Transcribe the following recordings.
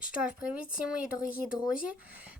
Що ж, привіт всім мої дорогі друзі.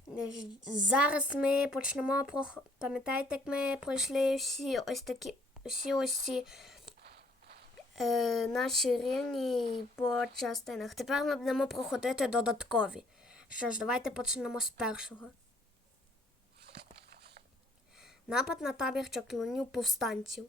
Е, Зараз ми почнемо про. Пам'ятаєте, як ми пройшли всі ось такі всі ось ці е, наші рівні по частинах. Тепер ми будемо проходити додаткові. Що ж, давайте почнемо з першого. Напад на табір чаклунів повстанців.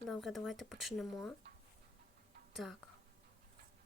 Добре, давайте почнемо. Так.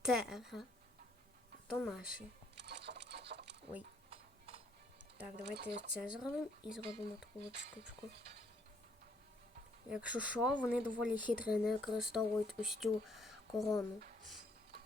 Терра. То наші. Ой. Так, давайте це зробимо і зробимо таку от штучку. Якщо що, вони доволі хитрі, не використовують ось цю корону.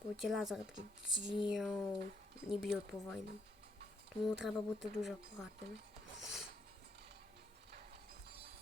Бо ті лазери такі не б'ють по воїнам. Тому треба бути дуже акуратними.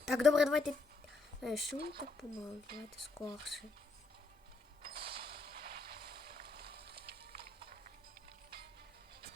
Так, добре, давайте. Е, Що так помалу? Давайте скорше.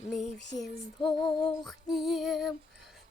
Мы все сдохнем,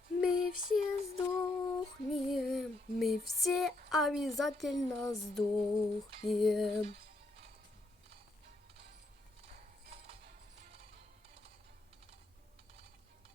мы все сдохнем, мы все обязательно сдохнем.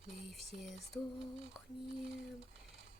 Мы все сдохнем,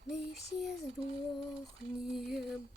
мы все сдохнем,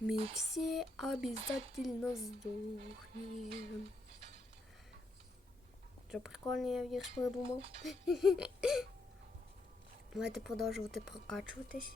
мы все обязательно сдохнем. Що прикольно я вірш придумав. Давайте продовжувати прокачуватись.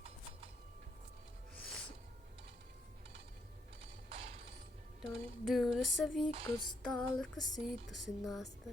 Dulce vikostal kasitas nasta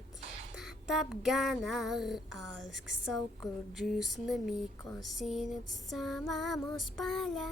Tap ganar alsk saukur djusne mikro sinet sama mospalja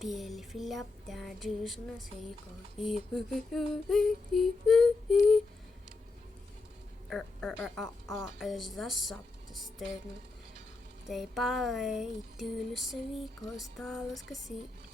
Pieli filap da djusne siko er, a, a, is dat sap te steken. De pare, dulce vikostal kasitas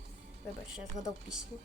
Вибачте, я згадав пісню.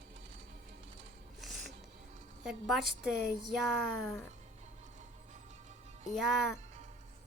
Як бачите, я. Я.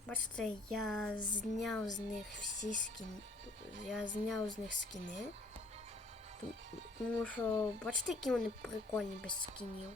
Бачите, я зняв з них всі скіни. Я зняв з них скіни. Тому що, бачите, які вони прикольні без скінів.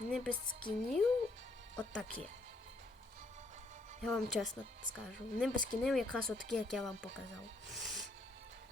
Вони без скінів отакі. Я вам чесно скажу. Без скінів якраз отакі, як я вам показав.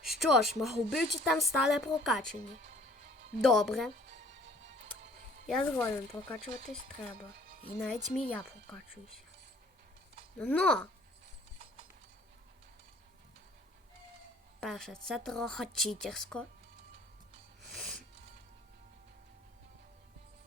Що ж, магубивці там стали прокачені. Добре. Я згоден прокачуватись треба. І навіть мій я прокачуюся. Ну. Перше, це трохи читерсько.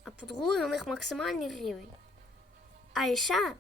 А по-друге, у них максимальний рівень. А ще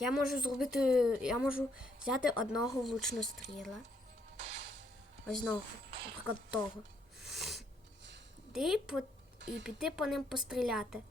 я можу зробити. Я можу взяти одного влучностріла. Ось знову, наприклад, того. І, піти по ним постріляти.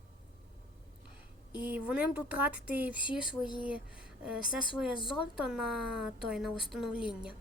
І вони будуть тратити всі свої, е, все своє золото на той, на встановлення.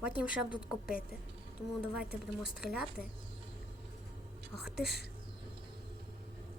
Потім ще будуть копити. Тому давайте будемо стріляти. Ах ти ж.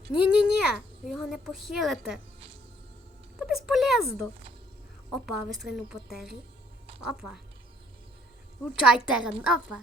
Ні-ні-ні, ви його не похилите. Це безполезно. Опа, вистрільнув по тері. Опа. Влучай терен, опа.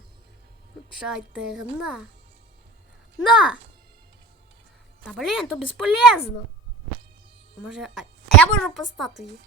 Влучай терен, на. На! Та блін, то безполезно. Може. А, я можу постати її.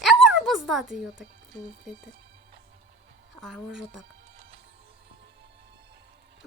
Я можу постати її так полупити. А можу так.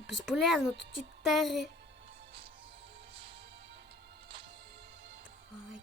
Безполезно, тут ті.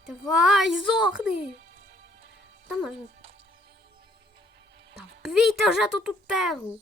Давай, зохни! Та можна. Та вбійте вже тут ту теру.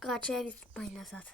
Коротше, я відступаю назад.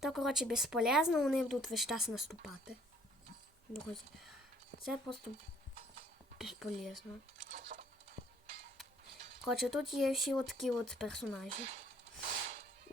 То, коротше, безполезно, вони будуть весь час наступати. Друзі. Це просто безполезно. Коротше, тут є всі от такі от персонажі.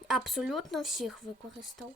Абсолютно всіх використав.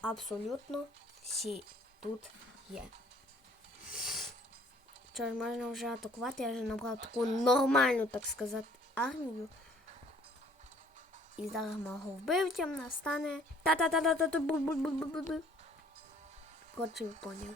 Абсолютно всі тут є. Що можна вже атакувати, я вже набрав таку нормальну, так сказати, армію. І зараз мого вбивцям настане. Та-та-та-та-та бу бу бу бу бу бу Коротше, ви поняв.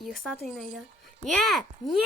Їх статуї найде. Ні! Ні!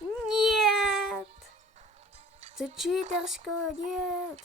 Ні! Це читерсько, нет!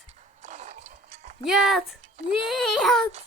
Нет! Нет!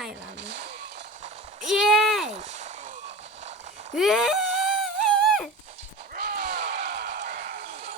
Ай, ладно. Єй!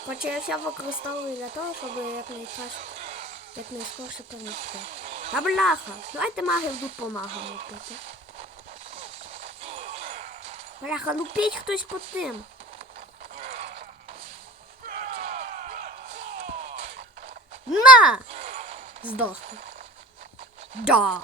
Хоча я все використовую для того, щоб якнайкраще, якнайскорше перемогти. Та бляха! Давайте маги тут помагаємо пити. Бляха, ну піть хтось по тим. На! Здохни. Да.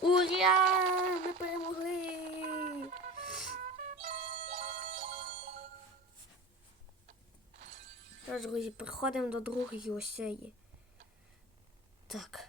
Ура! Ми перемогли! Тож, друзі, приходимо до другої осеї. Так.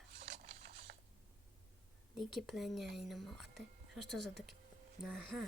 Дикі плення і не могти. Що ж це за дикі? Ага.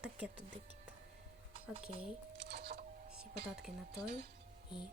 Таке тут дикі. Окей. Всі податки на той і.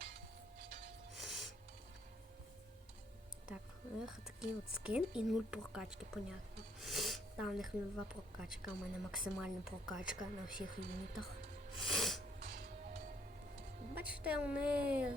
У них такий от скин і нуль прокачки, понятно. Там у них нульова прокачка, у мене максимальна прокачка на всіх юнітах. Бачите, вони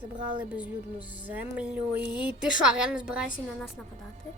забрали безлюдну землю і ти що, реально збираєшся на нас нападати?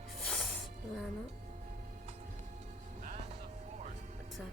Ладно. Так.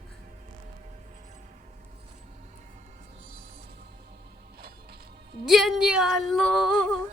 Гениально!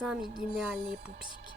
Самі гениальні пупсики.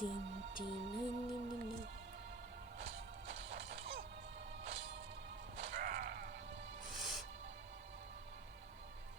Тин-тин-nin-nin-nin.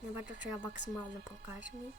Я бачу, що я максимально прокачаний.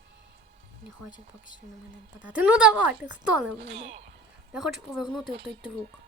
Не хоче поки що на мене нападати. Ну давайте, хто на мене? Я хочу повернути той трюк.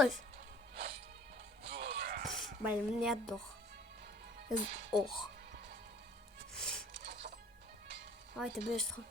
Получилось! Блин, я отдох. Ох. Давайте быстро.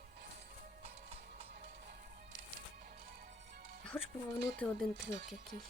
Я хочу повернути один трюк якийсь.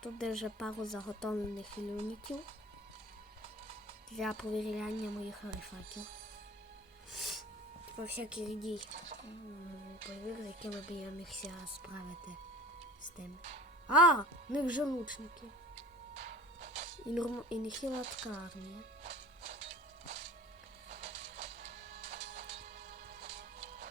Тут де вже пару заготовлених юнітів для перевіряння моїх арифаків. Типа всяких дій. м, Перевір, з якими б я мігся справити з тим. А, в них же лучники. І, норм... і нехила така армія.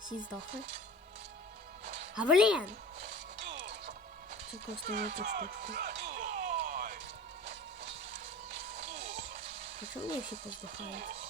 Всі здохли. А блін! Це просто не ту штучку. А чому вони всі поздохають?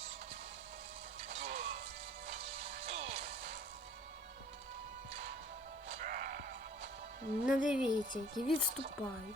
Ну дивіться, які відступають.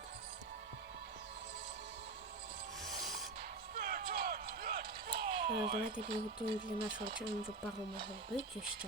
Е, Давайте підготуємо для нашого челенджу пару мого ще.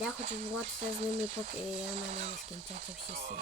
Я хочу боротися з ними, поки на мене не скінчаться всі сили.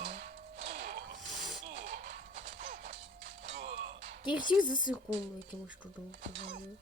Я всіх за секунду якимось чудом вбиваю.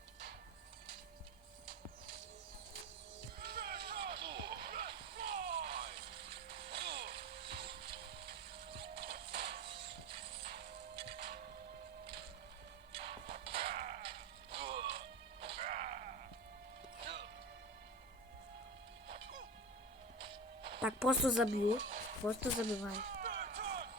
Так, просто забью. Просто забивай.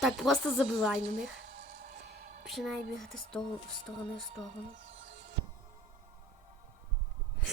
Так, просто забивай на них. Починає бігати з того в сторону в сторону.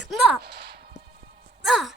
На! На!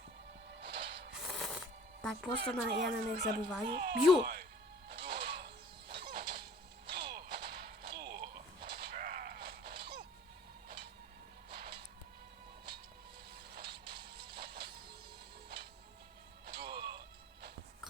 Так, просто на, я на них забиваю. Б'ю!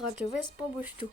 Коротше, ви з помощью.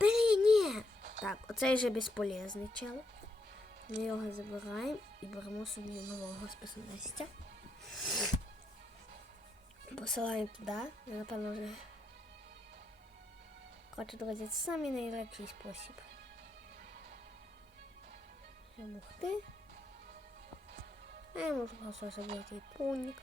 Блін, ні. Так, оцей же безполезний чел. Ми його забираємо і беремо собі нового спецнастя. Посилаємо туди. Я, напевно, вже. Коротше, друзі, це самий найлегший спосіб. Могти. А я можу просто зробити пунік.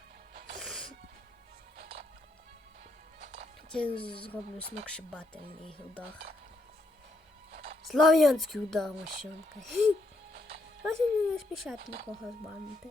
Я зроблю сногсшибательний удар. Слав'янський удар, мощонка. Щось мені не спішать нікого збанити.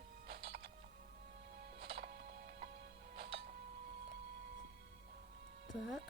Так.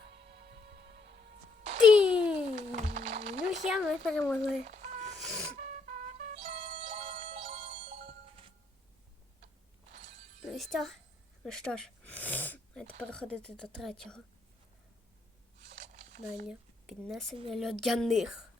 Ти! Ну все, ми перемогли. Ну і що? Ну що ж, давайте переходити до третього. Дання. Піднесення льодяних.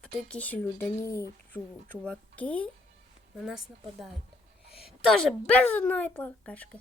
Тобто якісь людяні чуваки на нас нападають. Тоже без одної прокачки.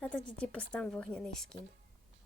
А тоді типу став вогняний скін.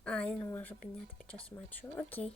А, я не можу підняти під час матчу. Окей.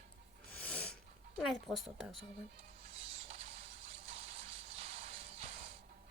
Давайте просто так зробимо.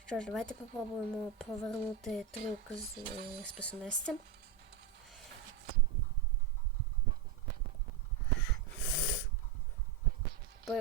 Що ж, давайте попробуємо повернути трюк з е, списонестям.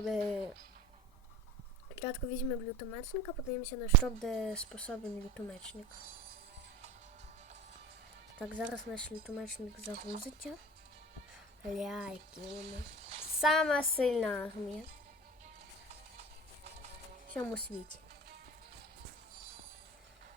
Бе- Спочатку візьмемо лютомечника, подивимося на що буде способен лютомечник. Так, зараз наш лютомечник загрузиться. Ляйки. Сама сильна армія. В всьому світі.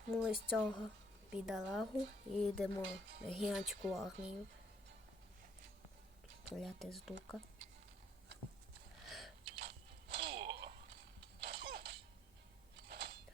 Ми ось цього бідолагу і йдемо на армію. Стріляти з дука.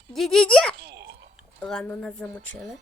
Ді-ді-ді! Ладно, нас замочили.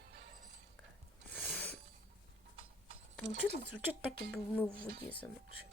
Замочили звучить так, якби ми в воді замочили.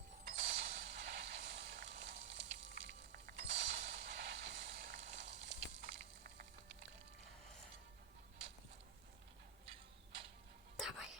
Давай.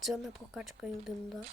Це на прокачка один удар.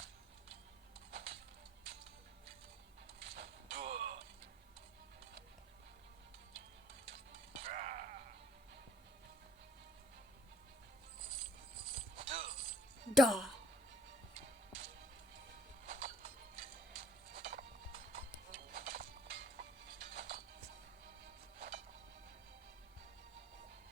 Да.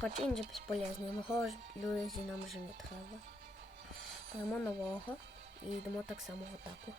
Хоч він же безполезний, мого ж Люзі нам вже не треба. Беремо нового і йдемо так само в атаку.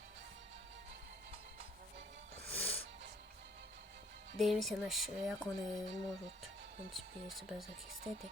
Дивимося, на що, як вони зможуть в принципі, себе захистити.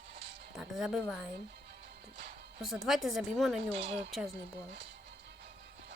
Так, забиваємо. Просто давайте заб'ємо на нього величезний болт.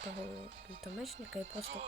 Того лютомечника і просто.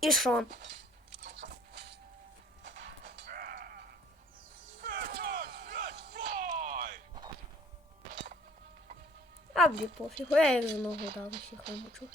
І що? А мені пофігу, я як за ногу дав усіх вимучу.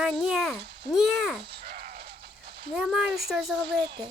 На, ні, ні. Не маю що зробити.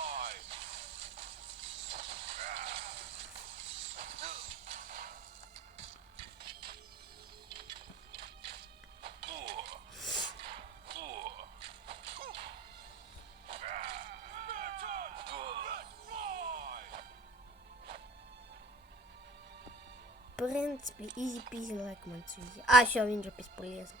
Принципі, easy peasy lemon squeezy. А, все, він же безполезний.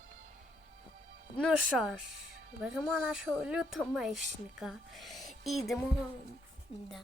Ну що ж, беремо нашого лютомейшника і йдемо. Да.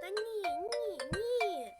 Та ні, ні, ні.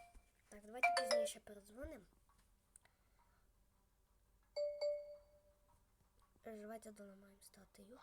Так, давайте пізніше передзвонимо. Е, Давайте доламаємо статую.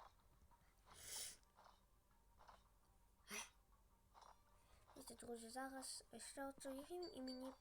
Друзі, зараз ще оцей гімн і мені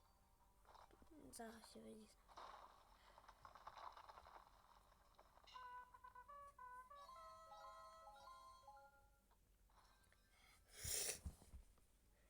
зараз я виліз.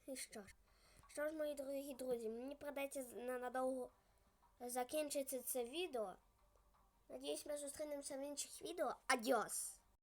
І що ж? Що ж, мої дорогі друзі, мені придеться ненадовго закінчити це відео. Надіюсь, ми зустрінемося в інших відео. Адіос!